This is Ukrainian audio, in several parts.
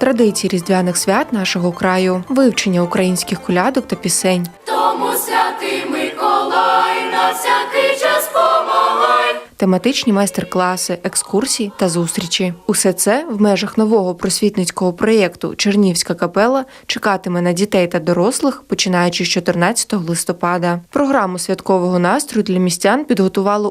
традиції різдвяних свят нашого краю, вивчення українських колядок та пісень. Тому святий Миколай на всякий час помагай. Тематичні майстер-класи, екскурсії та зустрічі. Усе це в межах нового просвітницького проєкту Чернівська капела чекатиме на дітей та дорослих, починаючи з 14 листопада. Програму святкового настрою для містян підготувало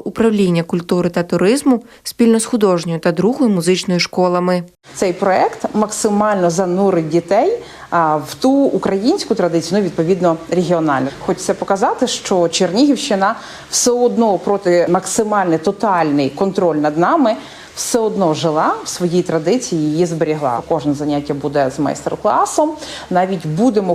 управління культури та туризму спільно з художньою та другою музичною школами. Цей проект максимально занурить дітей в ту українську традицію, ну, відповідно регіональну. Хочеться показати, що Чернігівщина все одно проти максимальний тотальний контроль над нами. Все одно жила в своїй традиції, її зберігла. Кожне заняття буде з майстер-класом. Навіть будемо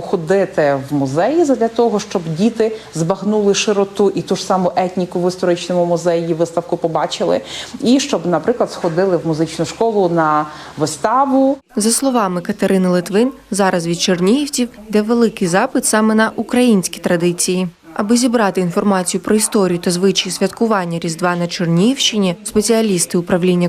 ходити в музеї для того, щоб діти збагнули широту і ту ж саму етніку в історичному музеї, виставку побачили. І щоб, наприклад, сходили в музичну школу на виставу. За словами Катерини Литвин, зараз від чернігівців йде великий запит саме на українські традиції. Аби зібрати інформацію про історію та звичаї святкування Різдва на Чернігівщині, спеціалісти управління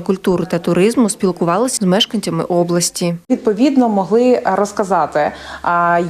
культури та туризму спілкувалися з мешканцями області. Відповідно, могли розказати,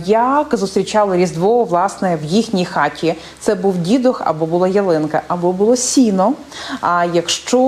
як зустрічали Різдво власне в їхній хаті. Це був дідух або була ялинка, або було сіно. А якщо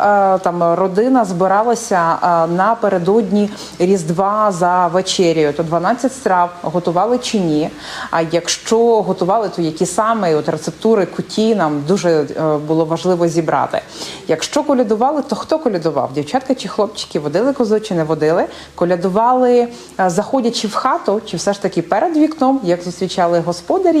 е, там родина збиралася е, напередодні Різдва за вечерю, то 12 страв готували чи ні. А якщо готували, то які саме от рецептури куті нам дуже е, було важливо зібрати. Якщо колядували, то хто колядував? Дівчатка чи хлопчики водили козу чи не водили? Колядували, е, заходячи в хату, чи все ж таки перед вікном, як зустрічали господарі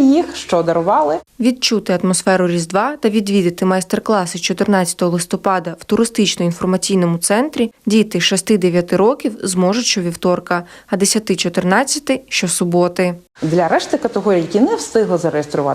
їх, що дарували. Відчути атмосферу Різдва та відвідати майстер-класи 14 листопада в туристично-інформаційному центрі діти 6-9 років зможуть щовівторка, а 10-14 – щосуботи. Для решти категорій, які не встигли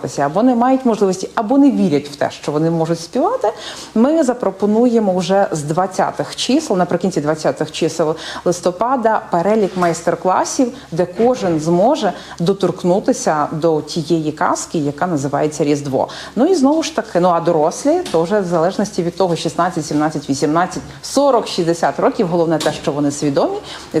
зареєструватися, або не мають можливості, або не вірять в те, що вони можуть співати. Ми запропонуємо вже з 20-х чисел, наприкінці 20-х чисел листопада, перелік майстер-класів, де кожен зможе доторкнутися до тієї казки, яка називається Різдво. Ну і знову ж таки, ну а дорослі то вже в залежності від того, 16, 17, 18, 40, 60 років. Головне те, що вони свідомі, і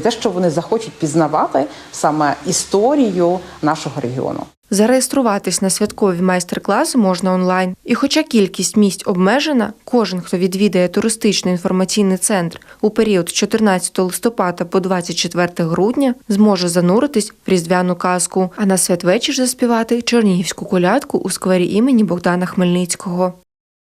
те, що вони захочуть пізнавати саме історію нашого регіону. Зареєструватись на святкові майстер-класи можна онлайн. І хоча кількість місць обмежена, кожен, хто відвідає туристично-інформаційний центр у період з 14 листопада по 24 грудня, зможе зануритись в різдвяну казку, а на святвечір заспівати чернігівську колядку у сквері імені Богдана Хмельницького.